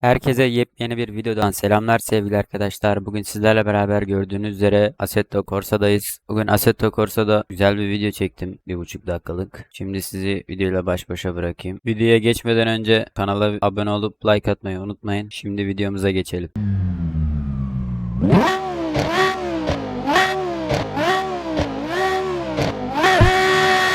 Herkese yepyeni bir videodan selamlar sevgili arkadaşlar. Bugün sizlerle beraber gördüğünüz üzere Assetto Corsa'dayız. Bugün Assetto Corsa'da güzel bir video çektim. Bir buçuk dakikalık. Şimdi sizi videoyla baş başa bırakayım. Videoya geçmeden önce kanala abone olup like atmayı unutmayın. Şimdi videomuza geçelim.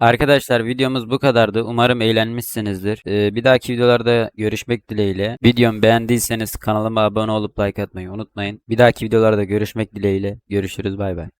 Arkadaşlar videomuz bu kadardı. Umarım eğlenmişsinizdir. Ee, bir dahaki videolarda görüşmek dileğiyle. Videomu beğendiyseniz kanalıma abone olup like atmayı unutmayın. Bir dahaki videolarda görüşmek dileğiyle. Görüşürüz bay bay.